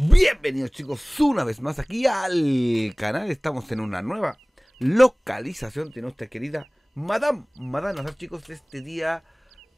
Bienvenidos chicos una vez más aquí al canal. Estamos en una nueva localización de nuestra querida Madame Madame Nazar chicos este día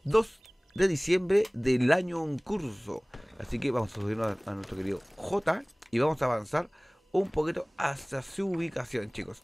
2 de diciembre del año en curso. Así que vamos a subirnos a, nuestro querido J y vamos a avanzar un poquito hacia su ubicación chicos.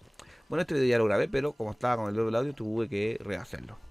Bueno este video ya lo grabé pero como estaba con el doble audio tuve que rehacerlo.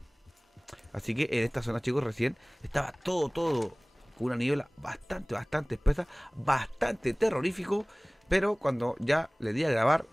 Así que en esta zona chicos recién estaba todo todo con una niebla bastante, bastante espesa, bastante terrorífico, pero cuando ya le di a grabar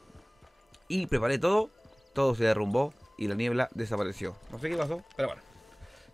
y preparé todo, todo se derrumbó y la niebla desapareció. No sé qué pasó, pero bueno.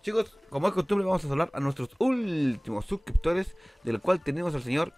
Chicos, como es costumbre, vamos a hablar a nuestros últimos suscriptores, del cual tenemos al señor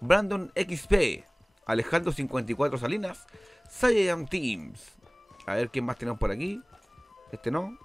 Brandon XP, Alejandro 54 Salinas, Saiyan Teams. A ver quién más tenemos por aquí. Este no.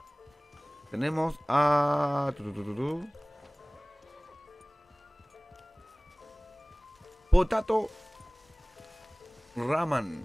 Tenemos a... Potato Raman.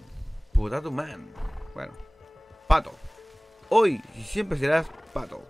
Potato Man. Bueno. Pato. Hoy y siempre serás pato.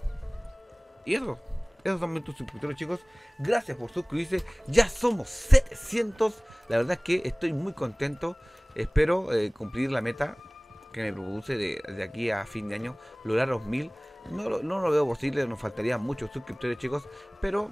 Y eso. Esos son mis suscriptores, chicos. Gracias por suscribirse. Ya somos 700. La verdad es que estoy muy contento. Espero eh, cumplir la meta que me propuse de, aquí a fin de año. Lograr los 1000. No, no, lo veo posible. Nos faltarían muchos suscriptores, chicos. Pero,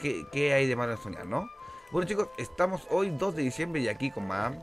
¿qué, qué hay de malo en soñar, no? Bueno chicos, estamos hoy 2 de diciembre y aquí con Madame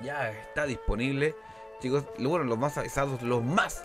ya está disponible. Chicos, bueno, los más avisados, los más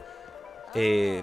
eh,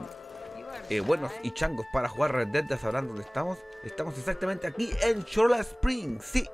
eh, buenos y changos para jugar Red Dead, ya sabrán dónde estamos. Estamos exactamente aquí en Shorla Springs, sí.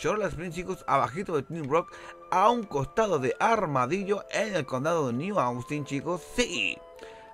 Shorla Springs, chicos, abajito de Twin Rock, a un costado de Armadillo, en el condado de New Austin, chicos, sí.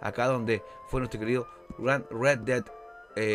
Acá donde fue nuestro querido Red Dead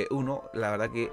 1, eh, la verdad que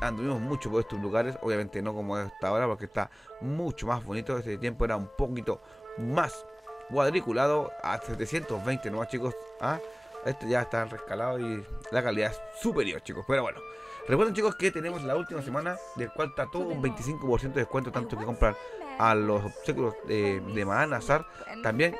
anduvimos mucho por estos lugares, obviamente no como esta ahora porque está mucho más bonito, ese tiempo era un poquito más cuadriculado a 720 ¿no chicos? ¿Ah? Este ya está rescalado y la calidad es superior chicos, pero bueno. Recuerden chicos que tenemos la última semana del cual está todo un 25% de descuento tanto que comprar a los obsequios de, de Azar, también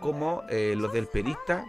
como eh, los del perista.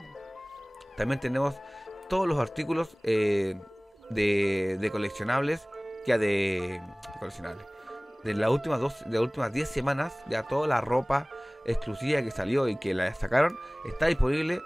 También tenemos todos los artículos eh, de, de coleccionables ya de, coleccionables. De las últimas dos, de las últimas 10 semanas, ya toda la ropa exclusiva que salió y que la sacaron está disponible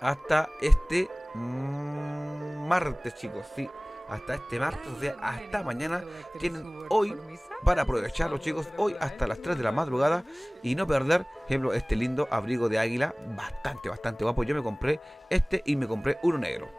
hasta este martes, chicos. Sí, hasta este martes, o sea, hasta mañana. Tienen hoy para aprovecharlo, chicos. Hoy hasta las 3 de la madrugada y no perder, ejemplo, este lindo abrigo de águila. Bastante, bastante guapo. Yo me compré este y me compré uno negro.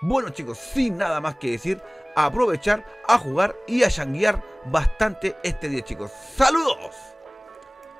Bueno chicos, sin nada más que decir, a aprovechar, a jugar y a shanguear bastante este día chicos. ¡Saludos!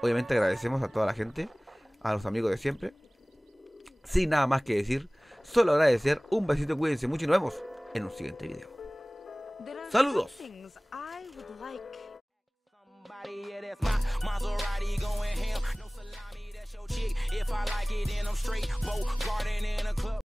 Obviamente agradecemos a toda la gente, a los amigos de siempre. Sin nada más que decir, solo agradecer, un besito, cuídense mucho y nos vemos en un siguiente video. ¡Saludos!